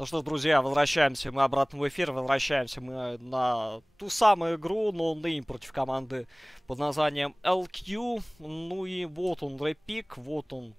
Ну что ж, друзья, возвращаемся мы обратно в эфир, возвращаемся мы на ту самую игру, но name против команды под названием LQ. Ну и вот он рэпик, вот он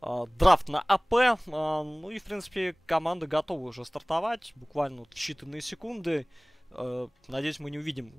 э, драфт на АП. Э, ну и, в принципе, команды готовы уже стартовать, буквально вот считанные секунды. Э, надеюсь, мы не увидим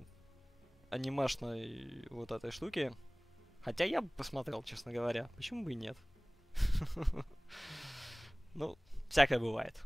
анимешной вот этой штуки. Хотя я бы посмотрел, честно говоря. Почему бы и нет? Ну, всякое бывает.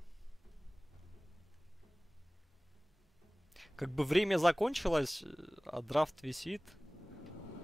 Как бы время закончилось, а драфт висит.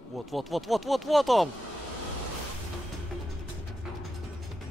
Вот, вот, вот, вот, вот, вот он!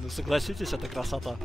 Ну согласитесь, это красота.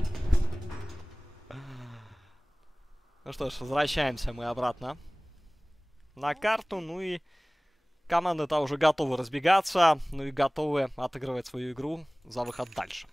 Ну что ж, возвращаемся мы обратно на карту. Ну и команды-то уже готовы разбегаться. Ну и готовы отыгрывать свою игру за выход дальше.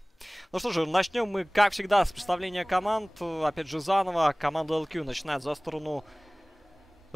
Ну что же, начнем мы, как всегда, с представления команд. Опять же, заново. Команда LQ начинает за сторону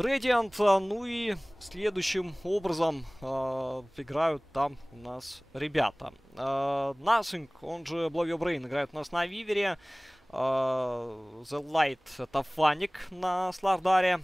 Radiant. Ну и следующим образом э, играют там у нас ребята. Э, Nothing, он же Blow Your Brain, играет у нас на Вивере. Э, The Light это Фаник на Слардаре.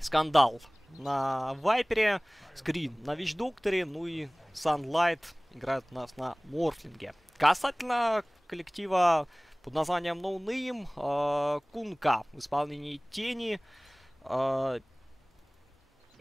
Скандал на Вайпере. Скрин на Вич-Докторе. Ну и Sunlight играет у нас на Морфлинге. Касательно коллектива под названием No Name, э, Кунка в исполнении Тени,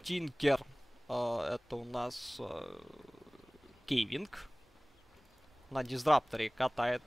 Тинкер, э, это у нас э, Кейвинг, на Дизрапторе катает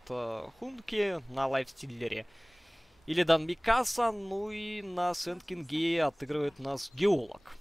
Хунки, на Лайфстиллере или Дан Микаса, ну и на Сэнд-Кинге отыгрывает нас Геолог.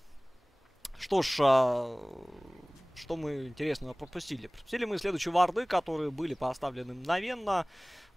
Что ж, что мы интересного пропустили? Пропустили мы следующие варды, которые были поставлены мгновенно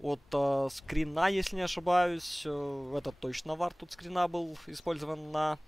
от э, скрина, если не ошибаюсь. Э, этот точно вард тут скрина был использован на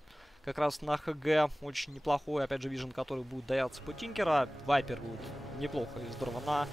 как раз на ХГ. Очень неплохой, опять же, вижен, который будет даяться по Тинкера. Вайпер будет неплохо и здорово на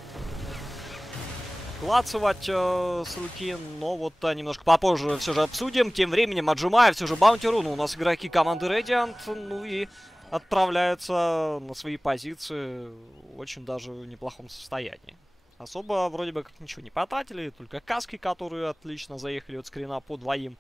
клацывать э, с руки, но вот э, немножко попозже все же обсудим. Тем временем отжимая все же Баунти Руну. У нас игроки команды Radiant, ну и отправляются на свои позиции в очень даже неплохом состоянии. Особо вроде бы как ничего не потратили, только каски, которые отлично заехали от скрина по двоим.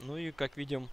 Ну и, как видим,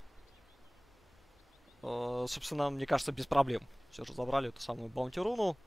э, собственно, мне кажется, без проблем. Все же забрали эту самую баунти руну.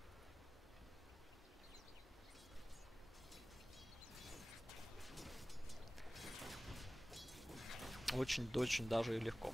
Очень-очень даже и легко.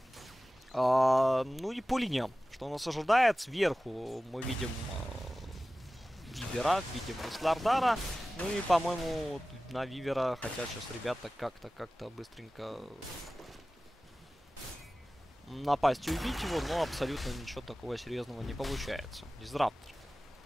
А, ну и по линиям. Что нас ожидает? Сверху мы видим а, Вивера, видим Слардара. Ну и, по-моему, на Вивера хотят сейчас ребята как-то, как-то быстренько напасть и убить его, но абсолютно ничего такого серьезного не получается. Дизраптор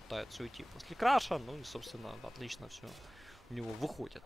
пытается уйти после краша, ну и, собственно, отлично все него выходит.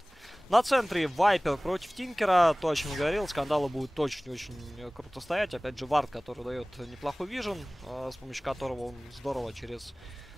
На центре Вайпер против Тинкера. То, о чем говорил, скандалы будут очень-очень круто стоять. Опять же, Вард, который дает неплохой вижен, э, с помощью которого он здорово через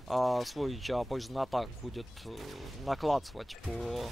э, свой э, Poison атак будет э, накладывать по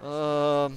э,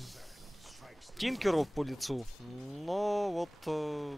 Тинкеру по лицу. Но вот э,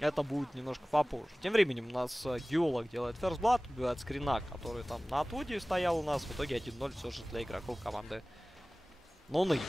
это будет немножко попозже. Тем временем у нас э, геолог делает First Blood, убивает скрина, который там на отводе стоял у нас. В итоге 1-0 все же для игроков команды Нуны.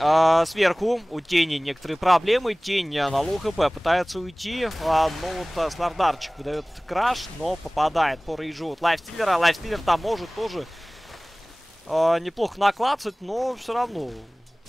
А, сверху у Тени некоторые проблемы. Тень на low HP пытается уйти. А, но вот а, Слардарчик выдает crush, но попадает по рейджу от Лайфстиллера. Лайфстиллер там может тоже а, неплохо наклацать, но все равно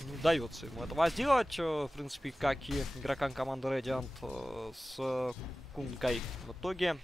не удается ему этого сделать. Э, в принципе, как и игрокам команды Radiant э, с Кункой. В итоге,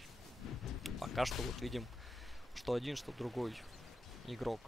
пока что вот видим, что один, что другой игрок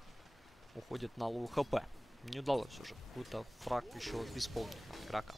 уходит на low HP. Не удалось уже какой-то фраг еще исполнить от игрока.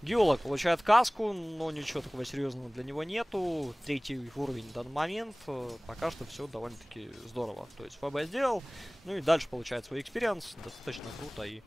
Геолог получает каску, но ничего такого серьезного для него нету. Третий уровень в данный момент. Э, пока что все довольно-таки здорово. То есть ФБ сделал, ну и дальше получает свой experience. Достаточно круто и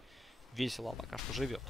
весело пока что живет.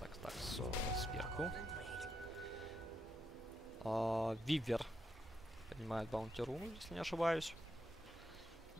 Так, так, так, сверху. А, Вивер поднимает баунти руну, если не ошибаюсь.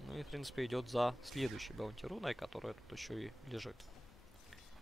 Ну и, в принципе, идет за следующей баунти руной, которая тут еще и лежит.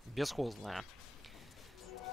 Бесхозная.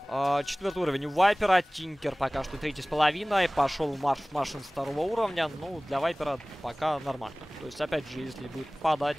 А, четвертый уровень у Вайпера. Тинкер пока что третий с половиной. Пошел марш машин второго уровня. Ну, для Вайпера пока нормально. То есть, опять же, если будет попадать...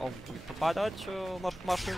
Он будет попадать э, марш машин.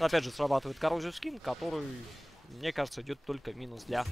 Но, опять же, срабатывает коррозию скин, который, мне кажется, идет только минус для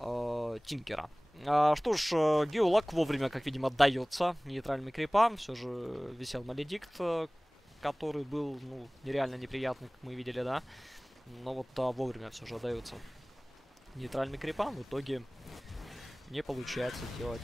э, Тинкера. А, что ж, э, Геолог вовремя, как видим, отдается нейтральным крипам. Все же висел Маледикт, э, который был, ну, нереально неприятный, как мы видели, да. Но вот а, вовремя все же отдаются нейтральный крипам. В итоге не получается делать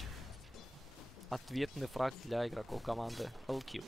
ответный фраг для игроков команды LQ.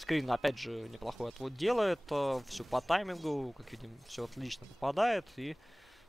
Скрин, опять же, неплохой отвод делает. Э, все по таймингу, как видим, все отлично попадает. И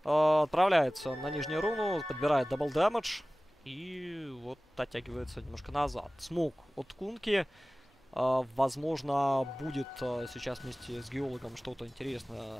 э, отправляется на нижнюю руну, подбирает double damage. И вот оттягивается немножко назад. Смог от Кунки. Uh, возможно, будет uh, сейчас вместе с геологом что-то интересное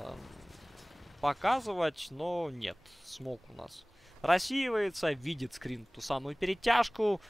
показывать, но нет. Смог у нас рассеивается, видит скрин ту самую перетяжку.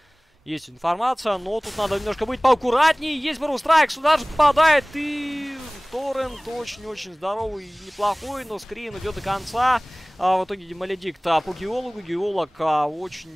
Есть информация, но тут надо немножко быть поаккуратнее. Есть Барустрайк, сюда же попадает. И Торрент очень-очень здоровый и неплохой, но скрин идет до конца. А, в итоге Демоледикт а, по геологу. Геолог а, очень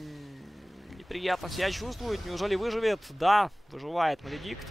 неприятно себя чувствует. Неужели выживет? Да, выживает Маледикт.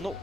Ну,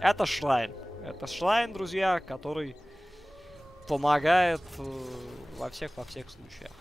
это Шрайн. Это Шрайн, друзья, который помогает э, во всех, во всех случаях.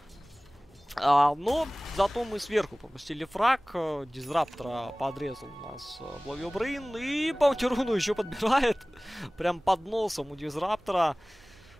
А, но зато мы сверху пропустили фраг. Э, Дизраптора подрезал у нас э, Бловио Брейн. И Баунтируну еще подбирает. Прям под носом у Дизраптора.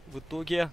В итоге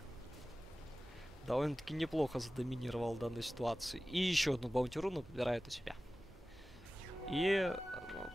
довольно-таки неплохо задоминировал данной ситуации. И еще одну Баунтируну подбирает у себя. И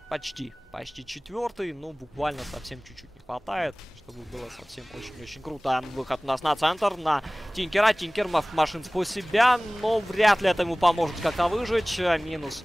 почти, почти четвертый, ну, буквально совсем чуть-чуть не хватает, чтобы было совсем очень-очень круто. Выход у нас на центр, на Тинкера. Тинкер машин по себя, но вряд ли это ему поможет как-то выжить. Минус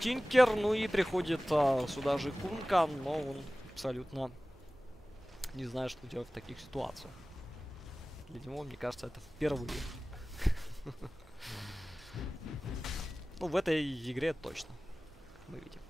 Тинкер, ну и приходит а, сюда же Кунка, но он абсолютно не знает, что делать в таких ситуациях. Для него, мне кажется, это впервые. Ну, в этой игре точно. Мы видим.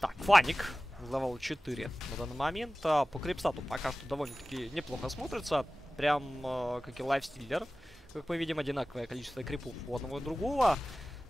Так, Фаник. Level 4 на данный момент. А, по creep stat у пока что довольно-таки неплохо смотрится. Прям э, как и Lifestealer. Как мы видим, одинаковое количество creep ов у одного и другого.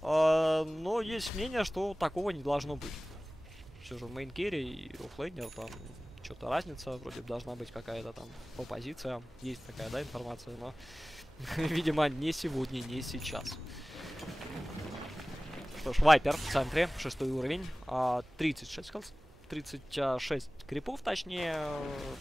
Э, но есть мнение, что такого не должно быть. Все же main и offlaner там что-то разница. Вроде должна быть какая-то там по позициям. Есть такая, да, информация, но, видимо, не сегодня, не сейчас. Что ж, Вайпер в центре, шестой уровень. 36, 36 крипов, точнее,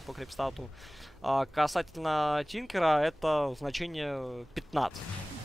по крипстату. А касательно Тинкера, это значение 15.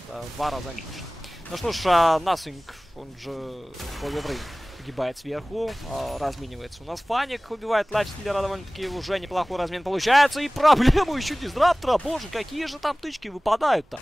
Это два раза меньше. Ну что ж, Nothing, он же Бобби погибает сверху, а, разменивается. У нас Фаник убивает лайфстиллера, довольно-таки уже неплохой размен получается. И проблему еще дизраптора, боже, какие же там тычки выпадают-то.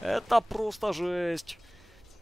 Это просто жесть.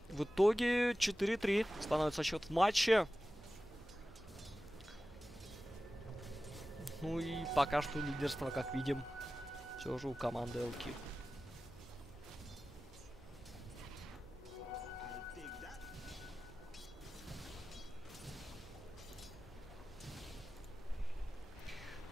В итоге 4-3 становится счет в матче. Ну и пока что лидерство, как видим, все же у команды LQ.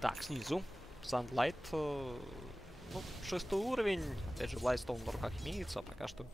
Так, снизу. Sunlight. Э, ну, шестой уровень. Опять же, Блайстоун в руках имеется. Пока что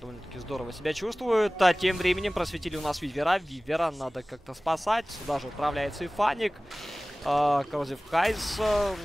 довольно-таки здорово себя чувствуют. А тем временем просветили у нас Вивера. Вивера надо как-то спасать. Сюда же отправляется и Фаник. Uh, Коррозив Хайз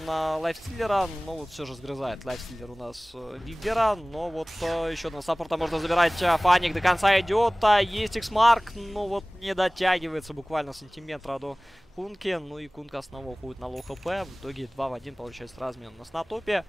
на лайфстиллера, но вот все же сгрызает лайфстиллер у нас uh, Вивера, но вот uh, еще одного саппорта можно забирать, uh, Фаник до конца идет, uh, есть X-Марк, но вот не дотягивается буквально сантиметра до Кунки, ну и Кунка снова уходит на low HP, в итоге 2 в 1 получается размен на топе,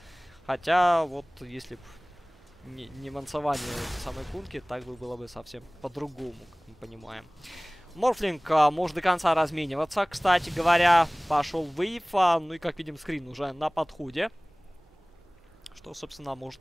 хотя вот если бы не, не мансование самой кунки, так бы было бы совсем по-другому, как мы понимаем. Morphling а, может до конца размениваться, кстати говоря. Пошел wave, а, ну и как видим, скрин уже на подходе. Что, собственно, может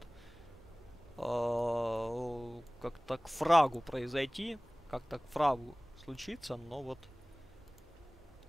э, как-то к frag у произойти. Как-то к фрагу случиться, но вот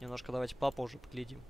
немножко давайте попозже поглядим.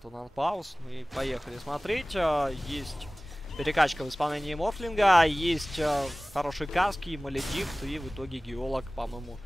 Вот он анпауз. Ну и поехали смотреть. А, есть перекачка в исполнении Морфлинга, есть а, хорошие каски, Маледикт и в итоге геолог, по-моему,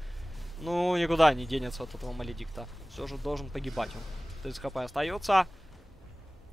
ну, никуда не денется от этого Маледикта. Все же должен погибать он. 30 хп остается.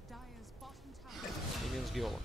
И минус геолог.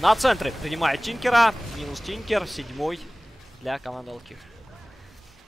На центре принимает Тинкера. Минус Тинкер, седьмой для команды Алких.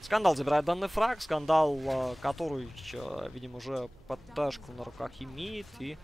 Скандал забирает данный фраг. Скандал, э, который, э, видимо, уже ПТшку на руках имеет. И,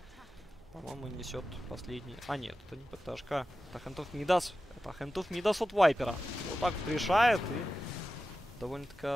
по-моему, несет последний... А, нет, это не ПТшка. Это Хентов Мидас. Это Хентов Мидас от Вайпера. Вот так решает. И довольно-таки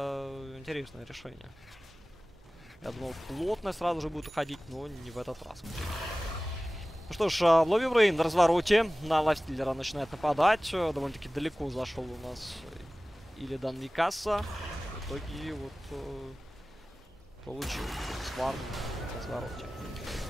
интересное решение. Я думал, плотно сразу же будет уходить, но не в этот раз. Ну что ж, а, Лови Брейн на развороте на лайфстиллера начинает нападать. Э, довольно-таки далеко зашел у нас или Дан Микаса. В итоге вот э, получил сварм на развороте.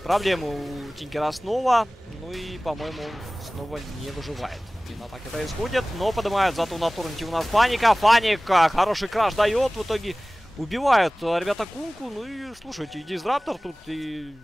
Проблема у Тинкера снова. Ну и, по-моему, он снова не выживает. Блин, атака происходит, но поднимают зато на турнике у нас паника. Паника, хороший краш дает. В итоге убивают э, ребята Кунку. Ну и, слушайте, Дизраптор тут и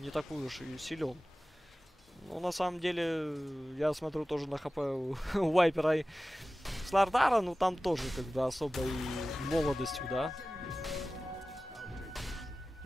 не такой уж и силен. Ну, на самом деле, я смотрю тоже на хп у, у Вайпера и Слардара, ну там тоже как бы особой молодостью, да,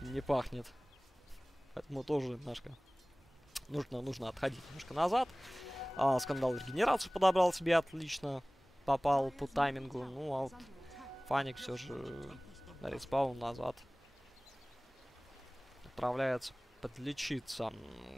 не пахнет. Поэтому тоже немножко нужно, нужно отходить немножко назад. А, скандал регенерацию подобрал себе отлично. Попал по таймингу. Ну, а вот Фаник все же на респаун назад отправляется подлечиться.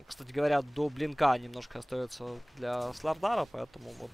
Кстати говоря, до блинка немножко остается для Слардара, поэтому вот,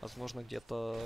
возможно, где-то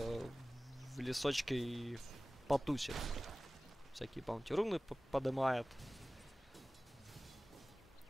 в лесочке и потусит. Всякие bounty-руны поднимает.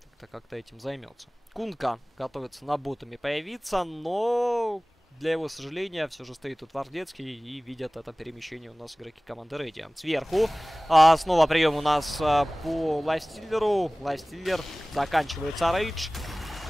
Как-то как-то этим займется. Кунка готовится на bottom е появиться, но для его сожаления, все же стоит тут Вардецкий и видят это перемещение у нас игроки команды Radiant. Сверху а, снова прием у нас а, по Lifestealer у. Lifestealer заканчивается рейдж.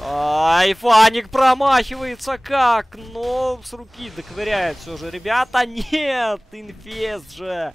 А Фаник промахивается как? Но с руки доковыряет все же. Ребята, нет! Infest же!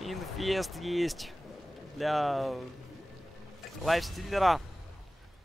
Инфест есть для лайфстиллера.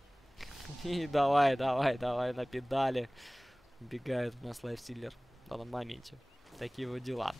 И давай, давай, давай на педали убегает у нас лайфстиллер в данном моменте. Такие вот дела.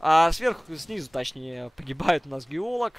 А сверху, снизу, точнее, погибает у нас геолог.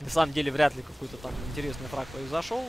На самом деле, вряд ли какой-то там интересный фраг произошел.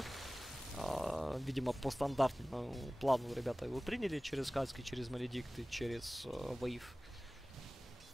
А, видимо, по стандартному плану ребята его приняли через Кацки, через Маледикты, через uh, Вейв.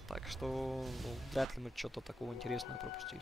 Так что, ну, вряд ли мы что-то такого интересного пропустили.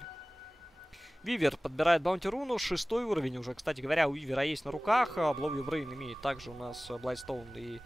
Weaver подбирает bounty руну, шестой уровень уже. Кстати говоря, у Weaver а есть на руках. Blowyourbrain имеет также у нас Blight Stone и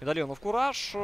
Medallion of Courage.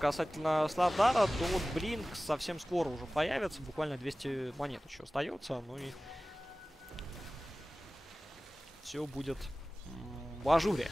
Касательно Слардара, то вот Blink совсем скоро уже появится. Буквально 200 монет еще остается. Ну и все будет в ажуре.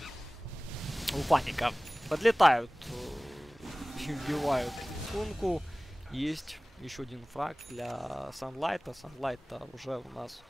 У паника. Подлетают, э, убивают Сунку. Есть еще один фраг для Санлайта. Санлайта уже у нас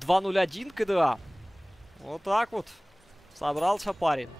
2-0-1 КДА. Вот так вот. Собрался парень.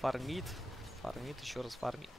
Фармит. Фармит, еще раз фармит.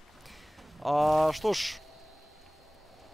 А, что ж.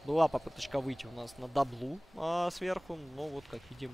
Была попыточка выйти у нас на даблу а, сверху. Но вот, как видим,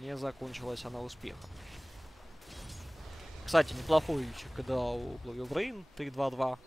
не закончилась она успехом. Кстати, неплохой КДА у Бловил Брейн. 3-2-2.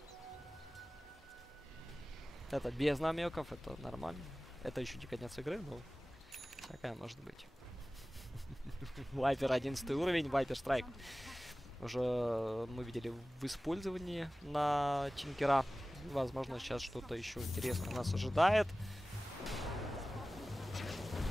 Это без намеков, это нормально. Это еще не конец игры, но такая может быть. Вайпер 11 уровень, Вайпер Страйк. Уже мы видели в использовании на Тинкера. Возможно, сейчас что-то еще интересное нас ожидает.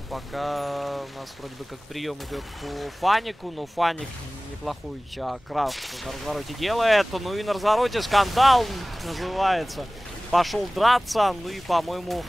Пока у нас вроде бы как прием идет по Фанику, но Фаник неплохой а, краш на развороте делает. Ну и на развороте скандал называется пошел драться, ну и, по-моему,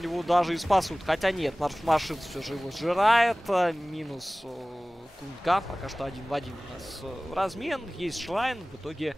его даже и спасут. Хотя нет, марш-машин все же его сжирает. А, минус э, Кунка, пока что один в один у нас э, размен. Есть шлайн, в итоге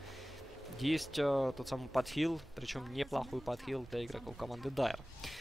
есть э, тот самый подхил, причем неплохой подхил для игроков команды Дайр.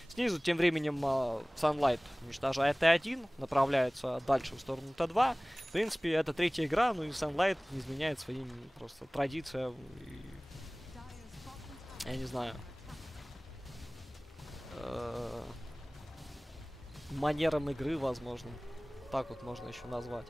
Снизу тем временем э, Sunlight уничтожает Т1, направляется дальше в сторону Т2. В принципе, это третья игра, ну и Sunlight не изменяет своим просто традициям и я не знаю, э, манерам игры, возможно. Так вот можно еще назвать.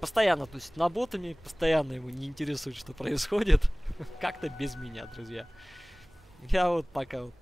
Постоянно тусит на ботами, постоянно ему не интересует, что происходит. Как-то без меня, друзья. Я вот пока вот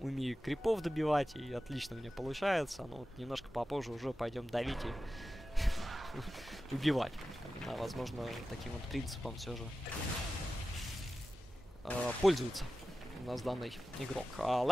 умею крипов добивать, и отлично мне получается. Но вот немножко попозже уже пойдем давить и убивать. Возможно, таким вот принципом все же э, пользуется у нас данный игрок. А,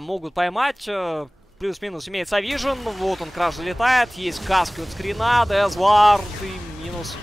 могут поймать. Э, Плюс-минус имеется вижен. Вот он, краш залетает. Есть каски от скрина. Дезвард и минус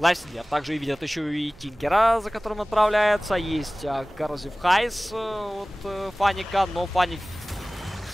Lifestealer. Также видят еще и Тинкера, за которым отправляется. Есть а, Corrosive Haze э, от Фаника. Но Фаник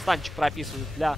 stun чик прописывает для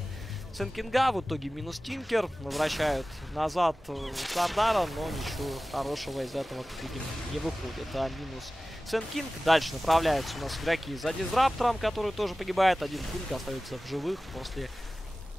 Сенкинга. В итоге минус Тинкер. Возвращают назад э, Слардара. Но ничего хорошего из этого, как видим, не выходит. А минус Сенкинг. Дальше направляются у нас игроки за Дизраптором, который тоже погибает. Один Кунка остается в живых после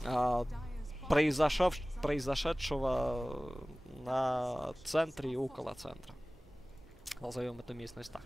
а, произошев... произошедшего на центре и около центра. Назовем эту местность так.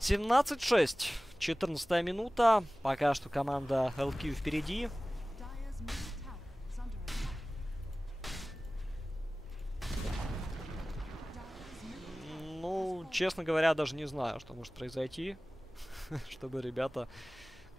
17-6. 14 минута. Пока что команда LQ впереди. Ну, честно говоря, даже не знаю, что может произойти, чтобы ребята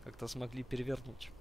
как-то смогли перевернуть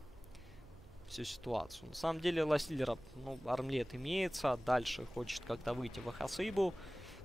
всю ситуацию. На самом деле, Ластиллера, ну, армлет имеется, дальше хочет как-то выйти в Ахасыбу.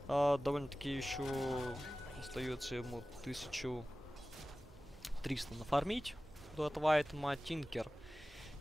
Э, Довольно-таки еще остается ему 1300 нафармить до этого айтема. Тинкер.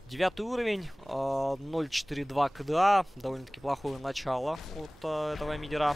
Девятый уровень, э, 0.42 КДА, довольно-таки плохое начало от э, этого мидера.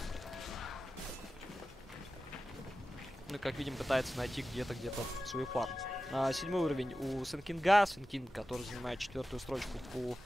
Ну, как видим, пытается найти где-то, где-то свою фарм. А, седьмой уровень у Сенкинга. Сенкинг, который занимает четвертую строчку по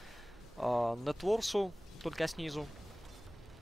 а, Нетворсу, только снизу.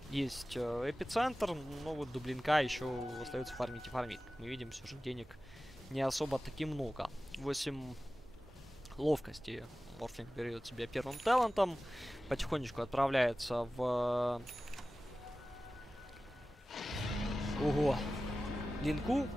Есть эпицентр, но вот Дублинка еще остается фармить и фармить. Мы видим, все же денег не особо таки много. 8 ловкости Морфлинг берет себе первым талантом. Потихонечку отправляется в... Ого! Линку.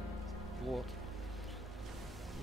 Вот.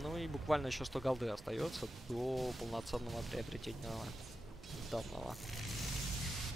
Ну и буквально еще 100 голды остается до полноценного приобретения данного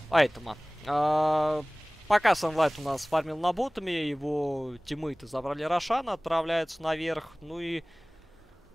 айтема. А, пока Sunlight у нас фармил на ботами, его тиммейты забрали Рошана, отправляются наверх. Ну и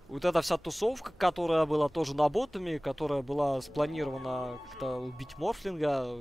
вот эта вся тусовка, которая была тоже на ботами, которая была спланирована как-то убить Морфлинга,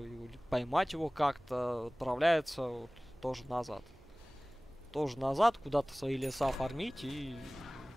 поймать его как-то, отправляется вот, тоже назад. Тоже назад, куда-то свои леса фармить и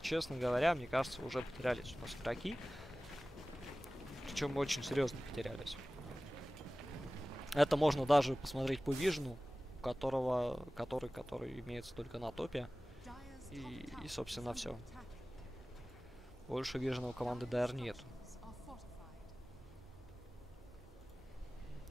честно говоря, мне кажется, уже потерялись у нас игроки. Причем очень серьезно потерялись. Это можно даже посмотреть по вижну, которого, который, который имеется только на топе. И, и собственно, все. Больше вижена у команды DR нет.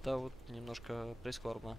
Да вот немножко прискорбно.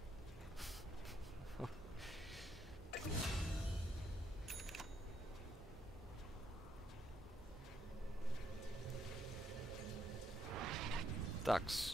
Так, с,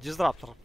Дизраптор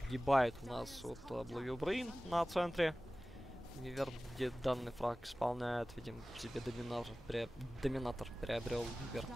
погибает у нас от uh, Brain на центре. Невер, где данный фраг исполняет, видим, себе доминатор, при... доминатор приобрел Нивер.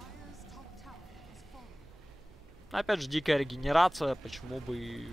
Опять же, дикая регенерация, почему бы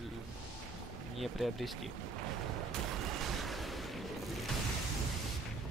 не приобрести.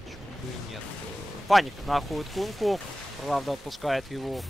Почему бы и нет. Паник находит Кунку, правда, отпускает его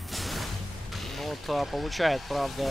вот, а, получает, правда,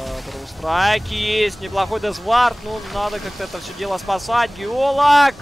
Страйк есть. Неплохой дезвард. Ну, надо как-то это все дело спасать. Геолог.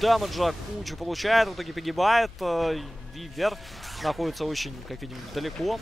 Дамаджа кучу получает. В итоге погибает. А, Вивер находится очень, как видим, далеко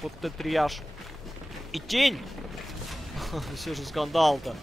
под этот трияж. И тень. Все же скандал-то.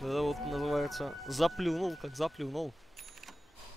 Это вот называется заплюнул, как заплюнул.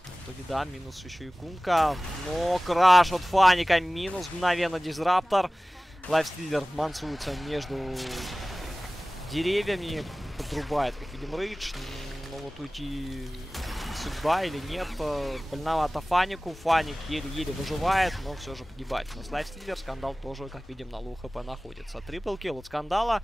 В итоге, да, минус еще и Кунка. Но краш от Фаника. Минус мгновенно Дизраптор. Лайфстиллер мансуется между деревьями, подрубает, как видим, рейдж. Но вот уйти судьба или нет. Больновато Фанику. Фаник еле-еле выживает, но все же погибает. Но Lifestealer, скандал тоже, как видим, на low HP находится. Triple kill от скандала.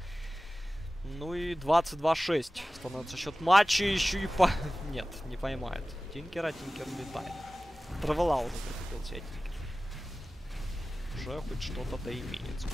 Ну и 22-6 становится счет матча. Еще и по... Нет, не поймает. Тинкера, Тинкер летает. Travel а уже прикупил себе уже хоть что-то да имеется.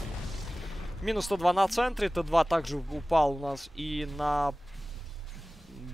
Минус 102 на центре. Т2 также упал у нас и на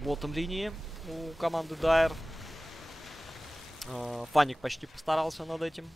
ботом линии у команды Дайер. Э, Фаник почти постарался над этим.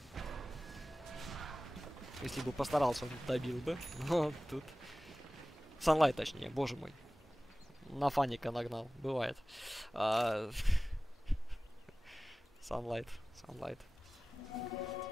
Если бы постарался, он добил бы. Но тут... Санлайт, точнее, боже мой. На Фаника нагнал. Бывает. А, Sunlight.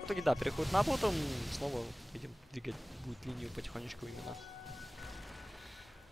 В итоге, да, переходит на ботом. Снова, видим, двигать будет линию потихонечку именно.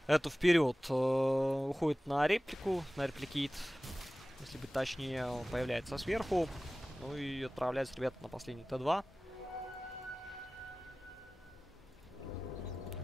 Эту вперед. Э, уходит на реплику, на репликит. Если быть точнее, он появляется сверху. Ну и отправляется ребята на последний Т2.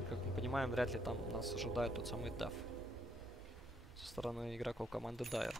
Как мы понимаем, вряд ли там нас ожидает тот самый деф со стороны игроков команды Дайер.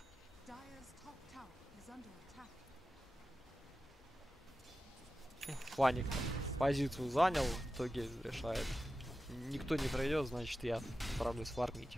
Фаник позицию занял, в итоге решает. Никто не пройдет, значит я отправлюсь фармить.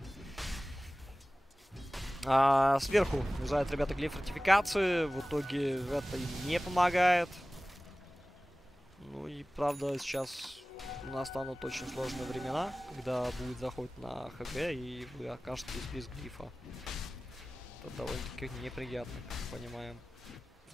А, сверху уезжают ребята глиф фортификации. В итоге это им не помогает. Ну и правда сейчас настанут очень сложные времена, когда будет заход на ХГ и вы окажетесь без глифа. Это довольно-таки неприятно, как понимаем,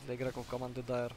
для игроков команды Dire.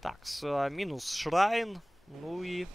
Так, с, а, минус Shrine. Ну и...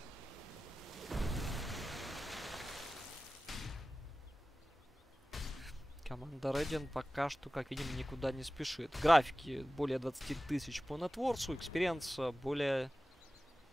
Команда Radiant пока что, как видим, никуда не спешит. Графики более 20 тысяч по networth у, experience более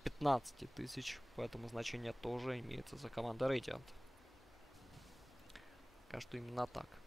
15 тысяч, поэтому значение тоже имеется за командой Radiant. Пока что именно так.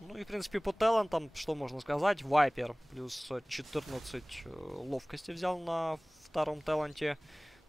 Ну и, в принципе, по талантам, что можно сказать? Вайпер плюс 14 э, ловкости взял на втором таланте.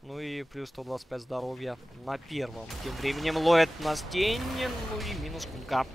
Ну и плюс 125 здоровья на первом. Тем временем Лоэт на стене. Ну и минус кунка.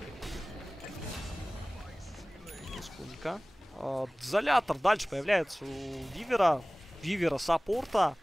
Минус кунка. А, Дзолятор дальше появляется у Вивера. Вивера саппорта.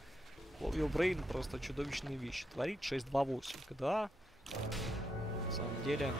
Ловил Брейн просто чудовищные вещи. Творит 6-2-8. Да. На самом деле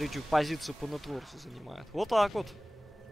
третью позицию по нетворсу занимает. Вот так вот.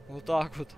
Вот так вот.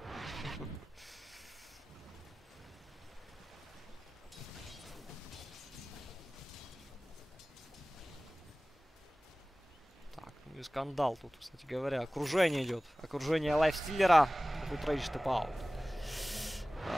Так, ну и скандал тут, кстати говоря. Окружение идет. Окружение лайфстиллера. Тут рейдж типа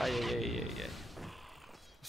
Ай-яй-яй-яй-яй.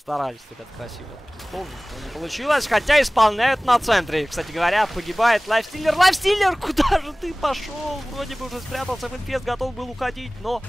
Старались, ребят, красиво исполнить, но не получилось, хотя исполняют на центре. Кстати говоря, погибает Lifestealer. Lifestealer, куда же ты пошел? Вроде бы уже спрятался в infest, готов был уходить, но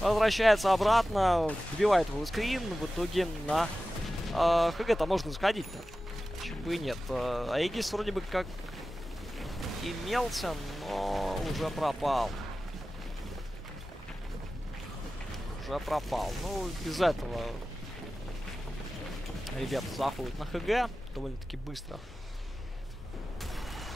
возвращается обратно, добивает его скрин. В итоге на э, HG-то можно сходить-то. Почему бы и нет. Aegis вроде бы как имелся, но уже пропал. Уже пропал. Ну, без этого ребята заходят на HG довольно-таки быстро.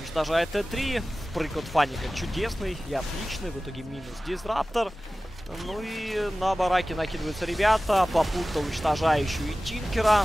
Уничтожает Т3. Прыг от Фаника чудесный и отличный. В итоге минус Дизраптор. Ну и на бараке накидываются ребята. Попутно уничтожающую и Тинкера.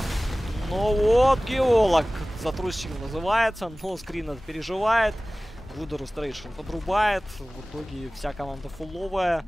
Ну вот, геолог затрусил называется. Но скрин переживает. Voodoo Restoration подрубает. В итоге вся команда full овая.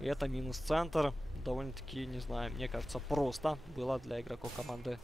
И это минус центр довольно-таки, не знаю, мне кажется, просто было для игроков команды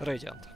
Radiant.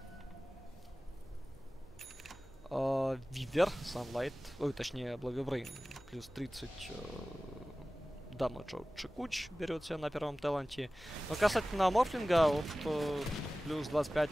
Uh, Вивер, Sunlight, ой, точнее, Блавибрейн, плюс 30 uh, дамаджа Чекуч берет себя на первом таланте. Но касательно Морфлинга, вот uh, плюс 25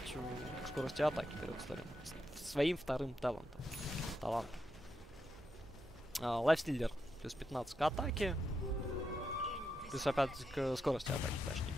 скорости атаки берет своим вторым талантом. Талант. Lifestealer плюс 15 к атаке. Плюс опять к скорости атаки, точнее.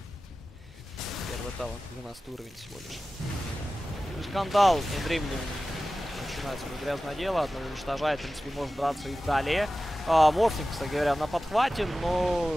Первый талант, 12 уровень всего лишь. Скандал, тем временем начинается грязное дело. Одного уничтожает, в принципе, может драться и далее. А, Morphling, кстати говоря, на подхвате, но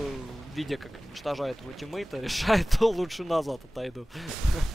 видя, как уничтожает его teammate а, решает, то лучше назад отойду.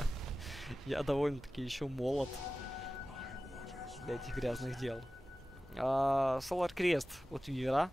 Я довольно-таки еще молод для этих грязных дел. Solar Crest от Weaver а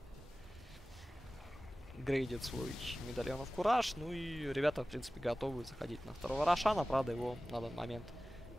grade ит свой Medallion of Courage. Ну и ребята, в принципе, готовы заходить на второго Рошана. Правда, его на данный момент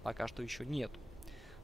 пока что еще нет.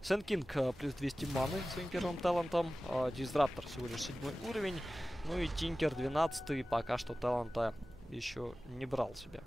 Сент Кинг э, плюс 200 маны своим первым талантом. Э, Дизраптор всего лишь седьмой уровень. Ну и Тинкер 12 пока что таланта еще не брал себе.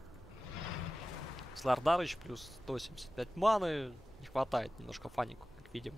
Слардарыч плюс 175 маны. Не хватает немножко Фаннику, как видим.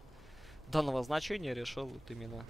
Данного значения решил вот именно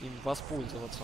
им воспользоваться.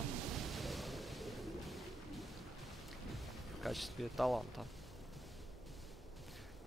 В качестве таланта.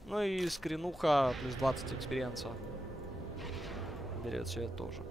Ну и скринуха плюс 20 experience а. Берет это тоже.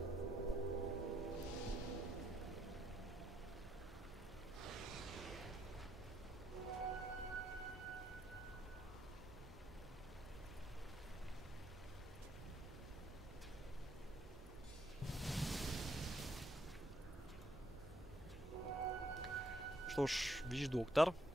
Что ж, Вич-доктор. Ну,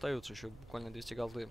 остается еще буквально 200 голды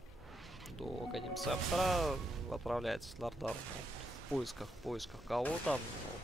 до Ганим Септора. Отправляется Лардар в поисках, в поисках кого-то. Но,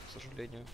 к сожалению,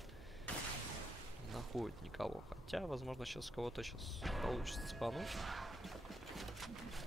не находит никого. Хотя, возможно, сейчас кого-то сейчас получится спануть.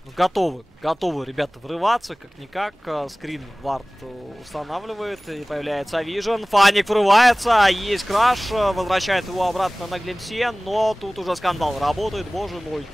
Ну, готовы, готовы, ребята, врываться, как-никак. Э, скрин Вард э, устанавливает, и появляется Вижен. Фаник врывается, есть краш, э, возвращает его обратно на Глимсе, но тут уже скандал работает, боже мой.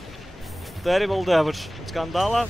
Terrible damage от скандала.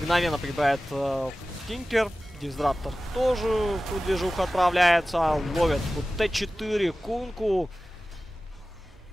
Мгновенно погибает э, Тинкер. Дизраптор тоже в движуху отправляется. Ловят вот Т4, Кунку.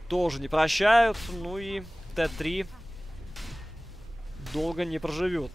Тоже не прощают. Ну и Т3 долго не проживет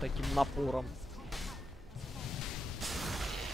таким напором.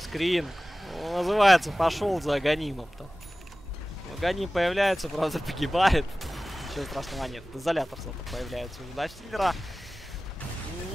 Скрин. Ну, называется, пошел за Аганимом-то. Аганим появляется, правда, погибает. Ничего страшного нет. Изолятор появляется у Дастиллера.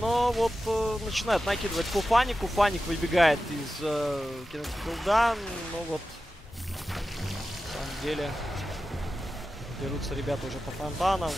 Но вот э, начинает накидывать по фанику. Фаник выбегает из э, кинофилда. Но вот на самом деле берутся ребята уже по фонтанам.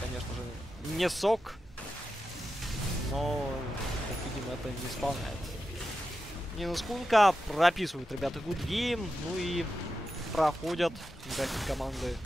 Конечно же, не сок. Но, как видим, это не исполняется. Минус кунка. Прописывают ребята good game. Ну и проходят график команды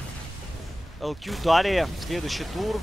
LQ. Далее, следующий тур.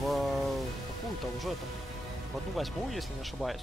В какую-то уже там, в одну восьмую, если не ошибаюсь.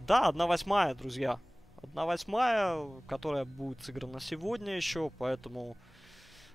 Да, одна восьмая, друзья. Одна восьмая, которая будет сыграна сегодня еще, поэтому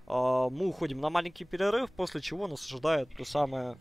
э, мы уходим на маленький перерыв, после чего нас ожидает то самое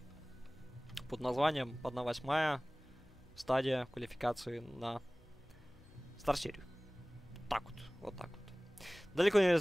под названием одна восьмая стадия квалификации на Стар-серию. Так вот, вот так вот. Далеко не